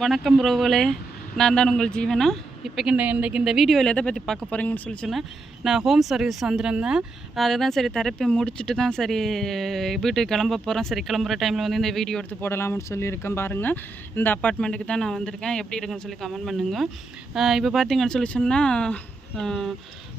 வணக்கம் உறவுகளே. நான் தான் உங்கள் ஜீவனா. இப்போக்கு இந்த இன்றைக்கி இந்த வீடியோவில் எதை பற்றி பார்க்க போகிறீங்கன்னு சொல்லி சொன்னேன். நான் ஹோம் சர்வீஸ் வந்திருந்தேன். அதை தான் சரி தெரப்பி முடிச்சுட்டு தான் சரி வீட்டுக்கு கிளம்ப போகிறேன் சரி கிளம்புற டைமில் வந்து இந்த வீடியோ எடுத்து போடலாம்னு சொல்லியிருக்கேன் பாருங்கள் இந்த அப்பார்ட்மெண்ட்டுக்கு தான் நான் வந்திருக்கேன். எப்படி இருக்குன்னு சொல்லி கமெண்ட் பண்ணுங்கள் இப்போ பார்த்தீங்கன்னு சொல்லி சொன்னால்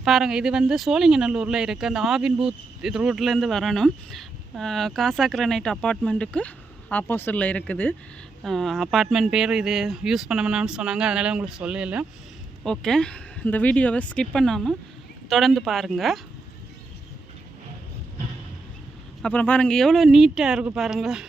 பாருங்கள் இது வந்து சோழிங்கநல்லூரில் இருக்குது அந்த ஆவின் பூத் இது ரோட்லேருந்து வரணும். காசா கிரனைட் அப்பார்ட்மெண்ட்டுக்கு ஆப்போசிட்டில் இருக்குது. அப்பார்ட்மெண்ட் பேர் இது யூஸ் பண்ண வேணாம்னு சொன்னாங்க அதனால் உங்களுக்கு சொல்லலை. ஓகே இந்த வீடியோவை ஸ்கிப் பண்ணாமல் தொடர்ந்து பாருங்கள் அப்புறம் பாருங்கள் எவ்வளோ நீட்டாக இருக்குது பாருங்கள்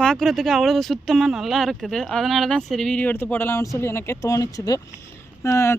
பார்க்குறதுக்கு அவ்வளோ சுத்தமாக நல்லா இருக்குது. அதனால தான் சரி வீடியோ எடுத்து போடலாம்னு சொல்லி எனக்கே தோணுச்சுது.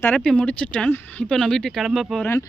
தெரப்பி முடிச்சுட்டேன். இப்போ நான் வீட்டுக்கு கிளம்ப போகிறேன்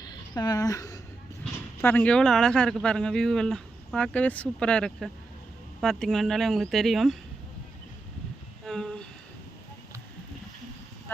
பாருங்கள் எவ்வளோ அழகாக இருக்குது பாருங்கள் வியூ எல்லாம். பார்க்கவே சூப்பராக இருக்குது பார்த்தீங்கன்னாலே உங்களுக்கு தெரியும்.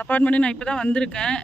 அப்பார்ட்மெண்ட்டு நான் இப்போ தான் வந்திருக்கேன்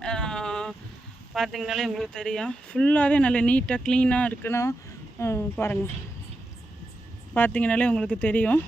பார்த்தீங்கனாலே உங்களுக்கு தெரியும். ஃபுல்லாகவே நல்ல நீட்டாக க்ளீனாக இருக்குன்னா பாருங்கள் பார்த்தீங்கனாலே உங்களுக்கு தெரியும்.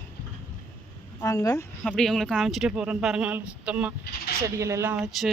வாங்க அப்படி உங்களுக்கு காமிச்சிட்டே போகிறோன்னு பாருங்கள் நல்லா சுத்தமாக செடிகள் எல்லாம் வச்சு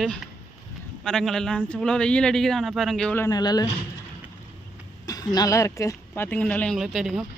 மரங்கள் எல்லாம் இவ்வளோ வெயில் அடிக்குது ஆனால் பாருங்கள் எவ்வளோ நிழல். நல்லா இருக்குது பார்த்தீங்கன்னாலே உங்களுக்கு தெரியும்.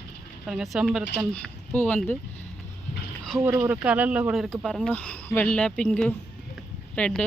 பாருங்கள் செம்பருத்தம். பூ வந்து ஒரு ஒரு கலரில் கூட இருக்குது பாருங்கள் வெள்ளை பிங்கு ரெட்டு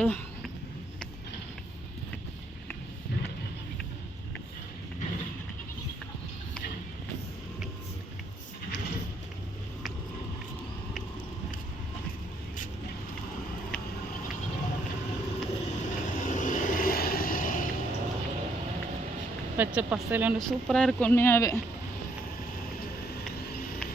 பச்சை பசையில் வந்து சூப்பராக இருக்கும் உண்மையாகவே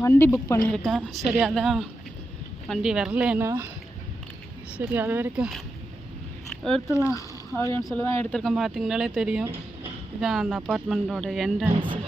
வண்டி புக் பண்ணியிருக்கேன். சரி அதான். வண்டி வரலன்னா. சரி அது வரைக்கும் எடுத்துடலாம். அப்படின்னு சொல்லி தான் எடுத்திருக்கேன். பார்த்தீங்கனாலே தெரியும். இதுதான் அந்த அப்பார்ட்மெண்ட்டோட என்ட்ரன்ஸு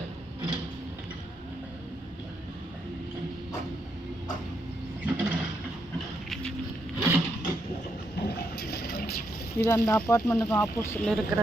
இது அந்த அப்பார்ட்மெண்ட்டுக்கு ஆப்போசிட்டில் இருக்கிற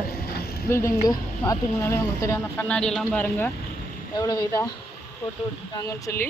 பில்டிங்கு பார்த்தீங்கனாலே உங்களுக்கு தெரியும். அந்த கண்ணாடியெல்லாம் பாருங்கள் எவ்வளோ இதாக போட்டு விட்டுருக்காங்கன்னு சொல்லி.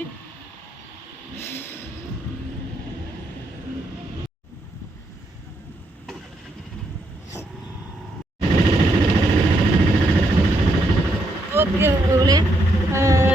ஓகே உங்களே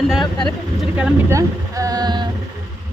இந்த கரைப்பை பிடிச்சிட்டு கிளம்பிட்டேன்.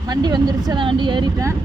வண்டி வந்துருச்சு நான் வண்டி ஏறிட்டேன்.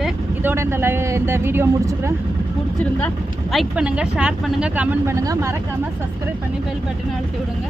ஓகே இதோட இந்த லை இந்த வீடியோ முடிச்சுக்கிறேன். பிடிச்சிருந்தா லைக் பண்ணுங்கள் ஷேர் பண்ணுங்கள் கமெண்ட் பண்ணுங்கள் மறக்காமல் சப்ஸ்கிரைப் பண்ணி பெல் பட்டன் அழுத்தி விடுங்க.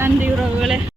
நன்றி உறவுகளே.